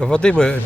Вадиме, е,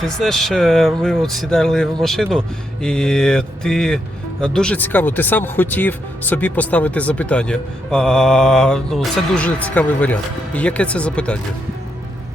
ти знаєш, е, ми от сідали в машину, і ти е, дуже цікаво, ти сам хотів собі поставити запитання. А, ну, це дуже цікавий варіант. І яке це запитання?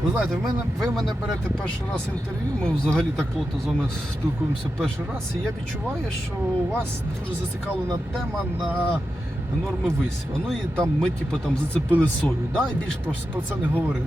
Ви знаєте, мене, ви мене берете перший раз інтерв'ю, ми взагалі так плотно з вами спілкуємося перший раз, і я відчуваю, що у вас дуже зацікавлена тема на норми висіву. Ну і там ми типу, там зацепили сою, да? і більше про, про це не говорили.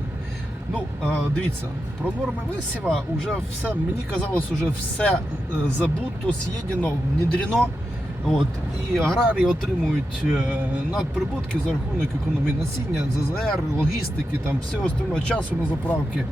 Ну, дивіться, про норми висіва вже все, мені казалось, вже все е, забуто, з'єднано, внедрено. От, і аграрії отримують е, надприбутки за рахунок економії насіння, ЗЗР, логістики, там все остального часу на заправки.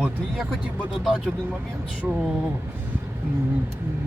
От, і я хотів би додати один момент, що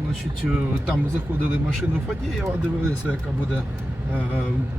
значить, е, там заходили машину Фадієва, дивилися, яка буде е,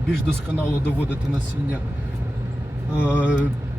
більш досконало доводити насіння.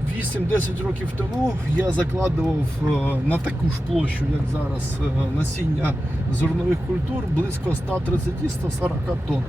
Е, 8-10 років тому я закладував е, на таку ж площу, як зараз, е, насіння зернових культур близько 130-140 тонн.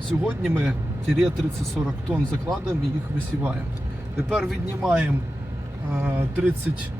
Сьогодні ми тіре 30-40 тонн закладаємо і їх висіваємо. Тепер віднімаємо е, 30,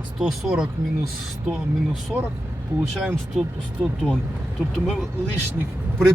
е, 140 мінус 100 мінус 40, получаємо 100, 100 тонн. Тобто ми лишніх при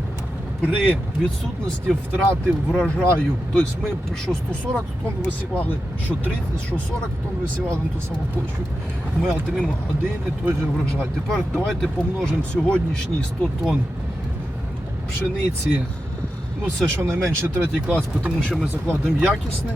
при відсутності втрати врожаю. Тобто ми що 140 тонн висівали, що 30, що 40 тонн висівали на ту саму площу, ми отримали один і той же врожай. Тепер давайте помножимо сьогоднішні 100 тонн пшениці. Ну це щонайменше третій клас, тому що ми закладемо якісне.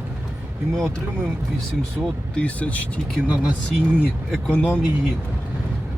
І ми отримуємо 800 тисяч тільки на насінні економії.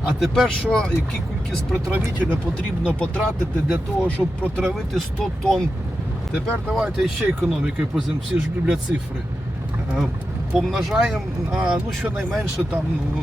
А тепер що, які кількість протравителя потрібно потратити для того, щоб протравити 100 тонн? Тепер давайте ще економікою позим, всі ж люблять цифри. Е, Помножаємо на ну, щонайменше там ну,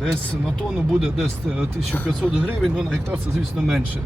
десь на тонну буде десь е, 1500 гривень, ну на гектар це, звісно, менше.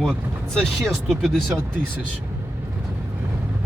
От. Це ще 150 тисяч.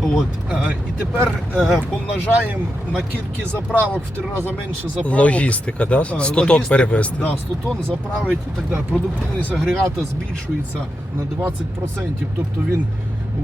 От. Е, І тепер е, помножаємо на кількість заправок в три рази менше заправок. Логістика, да? Е, 100 тонн перевезти. Да, 100 тонн заправить і так далі. Продуктивність агрегата збільшується на 20%. Тобто він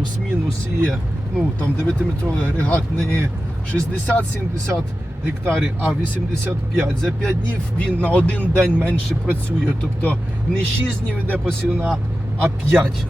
у сміну сіє ну, там 9-метровий агрегат не 60-70 гектарів, а 85. За 5 днів він на один день менше працює. Тобто не 6 днів йде посівна, а 5.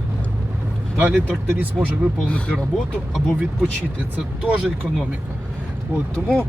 Далі тракторист може виповнити роботу або відпочити. Це теж економіка. От, тому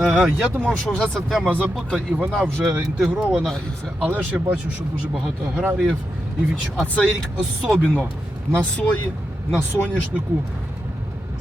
е, я думав, що вже ця тема забута і вона вже інтегрована. І це. Але ж я бачу, що дуже багато аграріїв і відч... А цей рік особливо на сої, на соняшнику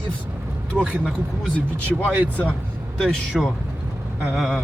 і трохи на кукурузі відчувається те, що е,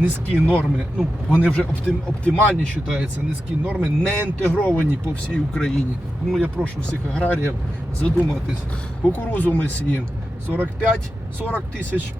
низькі норми, ну вони вже оптим, оптимальні вважаються, низькі норми не інтегровані по всій Україні. Тому я прошу всіх аграріїв задуматись. Кукурузу ми сіємо 45-40 тисяч,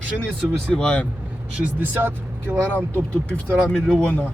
пшеницю висіваємо 60 кг, тобто півтора мільйона.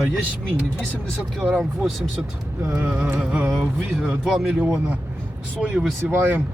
Е, Ячмінь 80 кг, 80 е, е, 2 мільйона. Сої висіваємо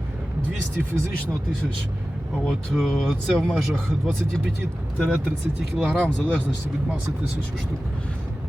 200 фізично тисяч. От, е, це в межах 25-30 кг, в залежності від маси тисячі штук.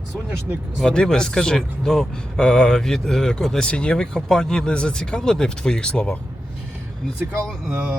Соняшник Вадиме, скажи, ну е, від е, насіннєві компанії не зацікавлені в твоїх словах?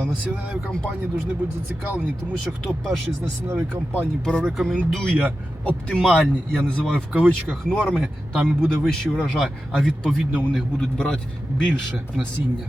Насінневі компанії повинні бути зацікавлені, тому що хто перший з насінневої компанії прорекомендує оптимальні, я називаю в кавичках норми, там і буде вищий врожай, а відповідно у них будуть брати більше насіння.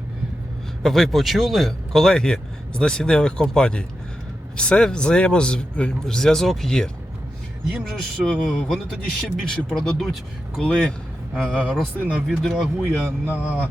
Ви почули, колеги з насінневих компаній? Все взаємозв'язок є. Їм же ж е, вони тоді ще більше продадуть, коли е, рослина відреагує на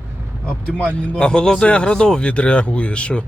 оптимальні норми. А посіву. агроном відреагує, що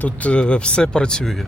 тут е, все працює.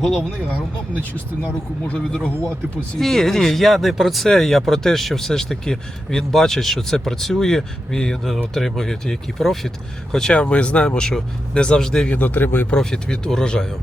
Головний агроном нечистий на руку може відреагувати по всій Ні, ні, я не про це. Я про те, що все ж таки він бачить, що це працює, він отримує який профіт. Хоча ми знаємо, що не завжди він отримує профіт від урожаю.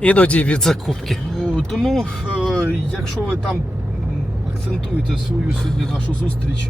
Іноді від закупки. Ну, Тому, е, якщо ви там акцентуєте свою сьогодні нашу зустріч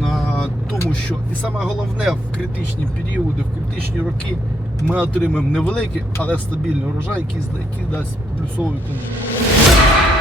на тому, що і саме головне в критичні періоди, в критичні роки ми отримаємо невеликий, але стабільний урожай, який, який дасть плюсову економіку.